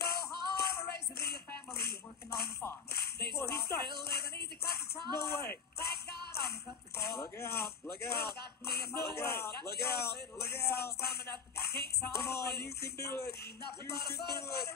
no harm, raising me a family and working on the farm. Days Boy, he's all stuck. filled an easy country time. No way. Thank God I'm a country boy. Look out, look out. got me a No way. got Look out, look out. coming up, got kinks on Come on, you can do it. You can do it.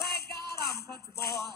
Thank God I'm a country boy.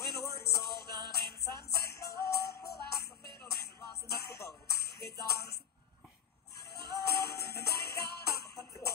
When the work's all done and the sunset glow, pull out the fiddle and the rosin up the bow. Kids are asleep. And thank God I'm a country boy.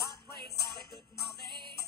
I play solid good all day.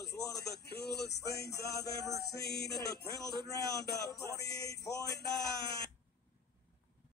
Was one of the coolest things I've ever seen in the Pendleton Roundup 28.9.